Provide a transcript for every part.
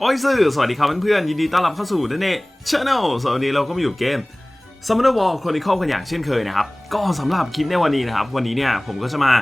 โอ้ยสื่อสวัสดีครับเพื่อนๆยินดีต้อนรับเข้าสู่เดนเน่ชาแนลสวัสดีเราก็มาอยู่เกม Summoner War Chronicle กันอย่างเช่นเคยนะครับ ก็สำหรับคลิปในวันนี้นะครับ วันนี้เนี่ยผมก็จะมา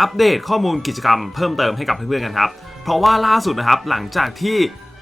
อัปเดตข้อมูลกิจกรรมเพิ่มเติมให้กับเพื่อนๆกันครับ เพราะว่าล่าสุดนะครับหลังจากที่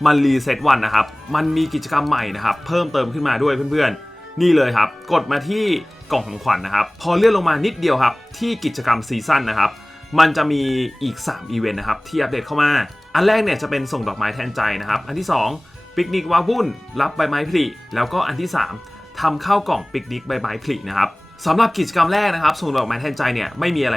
มันรีเซ็ตวันนะครับ มันมีกิจกรรมใหม่นะครับ เพิ่มเติมขึ้นมาด้วยเพื่อนๆ นี่เลยครับ กดมาที่กล่องของขวัญนะครับ พอเลื่อนลงมานิดเดียวครับ ที่กิจกรรมซีซั่นนะครับ มันจะมีอีก 3 อีเวนต์นะครับ ที่อัปเดตเข้ามา อันแรกเนี่ยจะเป็นส่งดอกไม้แทนใจนะครับ อันที่ 2 ปิกนิกวาวุ่น รับใบไม้ผลิแล้วก็อันที่ 3ทำข้าวกล่องปิกนิกใบไม้ผลินะครับสำหรับกิจกรรมแรกนะครับส่งดอกไม้แทนใจเนี่ยไม่มีอะไร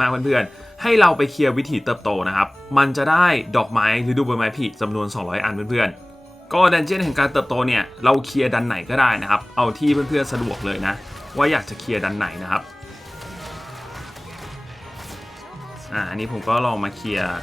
มากเพื่อนๆ ให้เราไปเคลียร์วิถีเติบโตนะครับ มันจะได้ดอกไม้หรือดูใบไม้ผลิจำนวน 200 อันเพื่อนๆ ก็ดันเจี้ยนแห่งการเติบโตเนี่ยเราเคลียร์ดันไหนก็ได้นะครับ เอาที่เพื่อนๆสะดวกเลยนะ ว่าอยากจะเคลียร์ดันไหนนะครับ อ่าอันนี้ผมก็ลองมาเคลียร์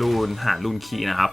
รูนหารูนคีย์นะครับ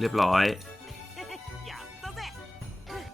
เรียบร้อย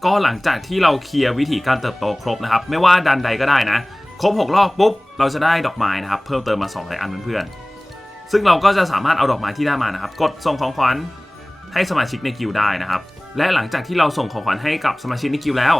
ก็หลังจากที่เราเคลียร์วิธีการเติบโตครบนะครับ ไม่ว่าดันใดก็ได้นะ ครบ 6 รอบปุ๊บ เราจะได้ดอกไม้นะครับ เพิ่มเติมมา200อันเพื่อนๆซึ่งเราก็จะสามารถเอาดอกไม้ที่ได้มานะครับ กดส่งของขวัญให้สมาชิกในกิลด์ได้นะครับ และหลังจากที่เราส่งของขวัญให้กับสมาชิกในกิลด์แล้ว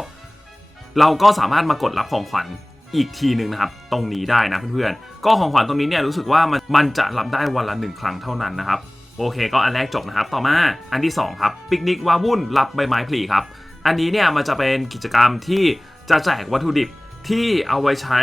เราก็สามารถมากดรับของขวัญ อีกทีหนึ่งนะครับตรงนี้ได้นะเพื่อนๆก็ของขวัญตรงนี้เนี่ยรู้สึกว่ามันมันจะรับได้วันละหนึ่งครั้งเท่านั้นนะครับโอเค ก็อันแรกจบนะครับ ต่อมาอันที่ 2 ครับปิกนิกวาวุ่นรับใบไม้ผลิครับ อันนี้เนี่ยมันจะเป็นกิจกรรมที่จะแจกวัตถุดิบที่เอาไว้ใช้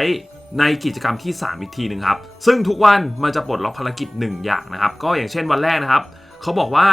ในกิจกรรมที่ 3 อีกทีหนึ่งครับ ซึ่งทุกวันมันจะปลดล็อกภารกิจ 1 อย่างนะครับ ก็อย่างเช่นวันแรกนะครับ เขาบอกว่า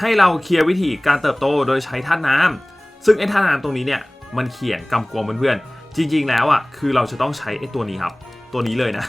ให้เราเคลียร์วิธีการเติบโตโดยใช้ท่าน้ำซึ่งไอ้ท่าน้ำตรงนี้เนี่ยมันเขียนกำกวมเพื่อนๆ จริงๆแล้วอะคือเราจะต้องใช้ไอ้ตัวนี้ครับ ตัวนี้เลยนะ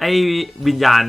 ไอ้วิญญาณ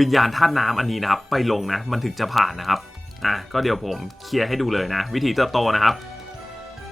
วิญญาณธาตุน้ำอันนี้นะครับ ไปลงนะ มันถึงจะผ่านนะครับอะก็เดี๋ยวผมเคลียร์ให้ดูเลยนะ วิธีเติบโตนะครับ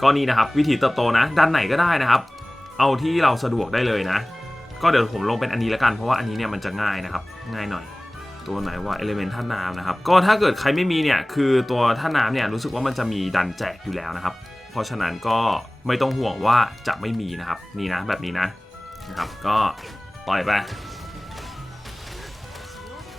ก็นี่นะครับ วิธีเติบโตนะ ด้านไหนก็ได้นะครับ เอาที่เราสะดวกได้เลยนะ ก็เดี๋ยวผมลงเป็นอันนี้แล้วกันเพราะว่าอันนี้เนี่ยมันจะง่ายนะครับ ง่ายหน่อยตัวไหนว่า element ท่าตุน้ำนะครับ ก็ถ้าเกิดใครไม่มีเนี่ย คือตัวท่าตุน้ำเนี่ยรู้สึกว่ามันจะมีดันแจกอยู่แล้วนะครับ เพราะฉะนั้นก็ไม่ต้องห่วงว่าจะไม่มีนะครับ นี่นะแบบนี้นะนะครับ ก็ต่อยไป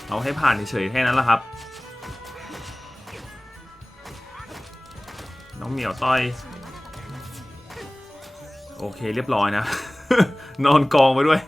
เอาให้ผ่านเฉยๆแค่นั้นแหละครับ น้องเหมียวต่อย โอเคเรียบร้อยนะ นอนกองไปด้วย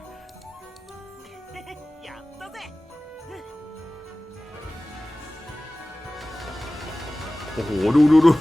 โอ้โห ดูดูดู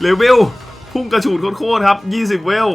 เลเวล พุ่งกระฉูดโคตรครับ 20 เวล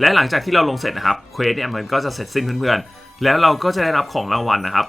และหลังจากที่เราลงเสร็จนะครับเควสเนี่ยมันก็จะเสร็จสิ้นเพื่อนๆ แล้วเราก็จะได้รับของรางวัลนะครับ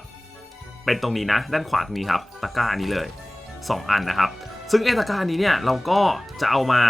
เป็นตรงนี้นะ ด้านขวาตรงนี้ครับ ตะกร้านี้เลย 2 อันนะครับ ซึ่งไอ้ตะกร้านี้เนี่ยเราก็จะเอามา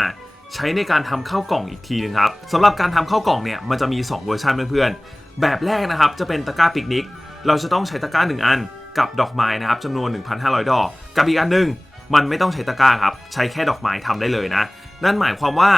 ใช้ในการทำข้าวกล่องอีกทีนึงครับสำหรับการทำข้าวกล่องเนี่ยมันจะมี 2 เวอร์ชันเพื่อนๆ แบบแรกนะครับจะเป็นตะกร้าปิกนิก เราจะต้องใช้ตะกร้า 1 อันกับดอกไม้นะครับจำนวน 1,500 ดอก กับอีกอันหนึง มันไม่ต้องใช้ตะกร้าครับ ใช้แค่ดอกไม้ทำได้เลยนะ นั่นหมายความว่า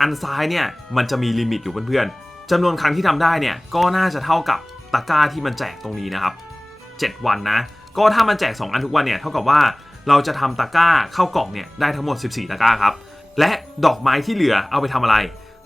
อันซ้ายเนี่ยมันจะมีลิมิตอยู่เพื่อนๆจำนวนครั้งที่ทำได้เนี่ยก็น่าจะเท่ากับตะกร้าที่มันแจกตรงนี้นะครับ 7 วันนะ ก็ถ้ามันแจก 2 อันทุกวันเนี่ยเท่ากับว่าเราจะทำตะกร้าเข้ากล่องเนี่ยได้ทั้งหมด 14 ตะกร้าครับ และดอกไม้ที่เหลือเอาไปทำอะไร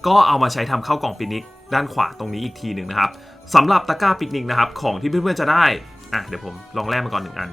ก็เอามาใช้ทำข้ากล่องปิกนิกด้านขวาตรงนี้อีกทีหนึ่งนะครับสำหรับตะกร้าปิกนิกนะครับของที่เพื่อนๆจะได้อะเดี๋ยวผมลองแลกมาก่อนหนึ่งอัน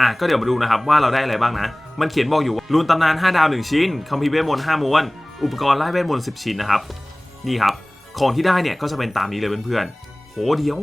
อะก็เดี๋ยวมาดูนะครับว่าเราได้อะไรบ้างนะ มันเขียนบอกอยู่ว่ารูนตำนาน 5 ดาว 1 ชิ้นคัมภีร์เวทมนต์5ม้วน อุปกรณ์ไล่เวทมนต์10 ชิ้นนะครับ นี่ครับ ของที่ได้เนี่ยก็จะเป็นตามนี้เลยเพื่อนๆ โหเดี๋ยว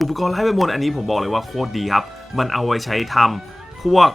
อุปกรณ์ไล่เวทมนต์อันนี้ผมบอกเลยว่าโคตรดีครับ มันเอาไว้ใช้ทำพวก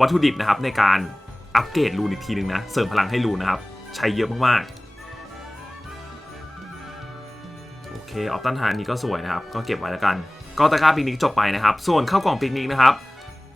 วัตถุดิบนะครับในการอัปเกรดรูนอีกทีหนึ่งนะ เสริมพลังให้รูนนะครับ ใช้เยอะมากๆ โอเค ออฟตันหานี้ก็สวยนะครับ ก็เก็บไว้แล้วกัน ก็ตะกร้าปิกนิกจบไปนะครับ ส่วนข้าวกล่องปิกนิกนะครับ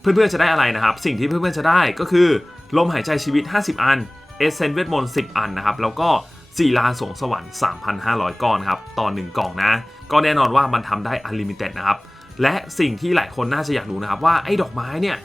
เพื่อนๆจะได้อะไรนะครับ สิ่งที่เพื่อนๆจะได้ก็คือ ลมหายใจชีวิต 50 อัน เอเซนเวทมนต์10 อันนะครับ แล้วก็ศิลาสงสวรรค์ 3,500 ก้อนครับ ต่อ 1 กล่องนะ ก็แน่นอนว่ามันทำได้ Unlimited นะครับ และสิ่งที่หลายคนน่าจะอยากรู้นะครับ ว่าไอ้ดอกไม้เนี่ย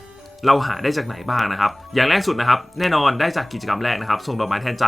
เราหาได้จากไหนบ้างนะครับ อย่างแรกสุดนะครับ แน่นอนได้จากกิจกรรมแรกนะครับ ส่งดอกไม้แทนใจ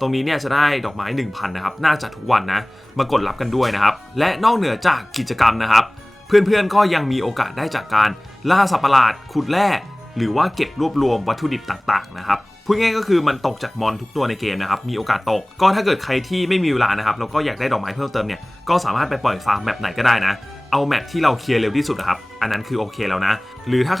ตรงนี้เนี่ยจะได้ดอกไม้ 1,000นะครับ น่าจะทุกวันนะ มากดรับกันด้วยนะครับ และนอกเหนือจากกิจกรรมนะครับ เพื่อนๆก็ยังมีโอกาสได้จากการ ล่าสัตว์ประหลาดขุดแร่หรือว่าเก็บรวบรวมวัตถุดิบต่างๆนะครับพูดง่ายๆก็คือมันตกจากมอนทุกตัวในเกมนะครับ มีโอกาสตก ก็ถ้าเกิดใครที่ไม่มีเวลานะครับ แล้วก็อยากได้ดอกไม้เพิ่มเติมเนี่ย ก็สามารถไปปล่อยฟาร์มแบบไหนก็ได้นะ เอาแมปที่เราเคลียร์เร็วที่สุดครับ อันนั้นคือโอเคแล้วนะ หรือถ้าใ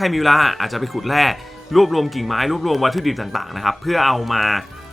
ครมีเวลาอาจจะไปขุดแร่ รวบรวมกิ่งไม้ รวบรวมวัตถุดิบต่างๆนะครับ เพื่อเอามา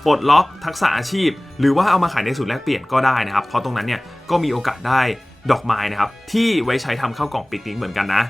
ปลดล็อกทักษะอาชีพ หรือว่าเอามาขายในศูนย์แลกเปลี่ยนก็ได้นะครับ เพราะตรงนั้นเนี่ยก็มีโอกาสได้ดอกไม้นะครับที่ไว้ใช้ทำข้าวกล่องปิกนิกเหมือนกันนะ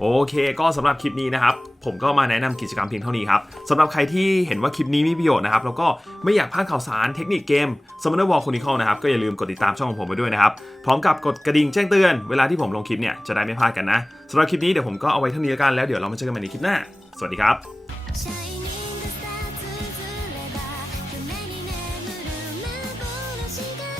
โอเค ก็สำหรับคลิปนี้นะครับ ผมก็มาแนะนำกิจกรรมเพียงเท่านี้ครับสำหรับใครที่เห็นว่าคลิปนี้มีประโยชน์นะครับ แล้วก็ไม่อยากพลาดข่าวสารเทคนิคเกม Summoner War Chronicle นะครับ ก็อย่าลืมกดติดตามช่องของผมไปด้วยนะครับ พร้อมกับกดกระดิ่งแจ้งเตือน เวลาที่ผมลงคลิปเนี่ยจะได้ไม่พลาดกันนะสำหรับคลิปนี้เดี๋ยวผมก็เอาไว้เท่านี้แล้วกันแล้วเดี๋ยวเรามาเจอกันใหม่ในคลิปหน้า สวัสดีครับ